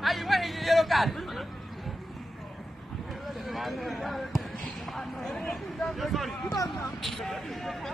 Ayo, wait, you yellow card. Sorry.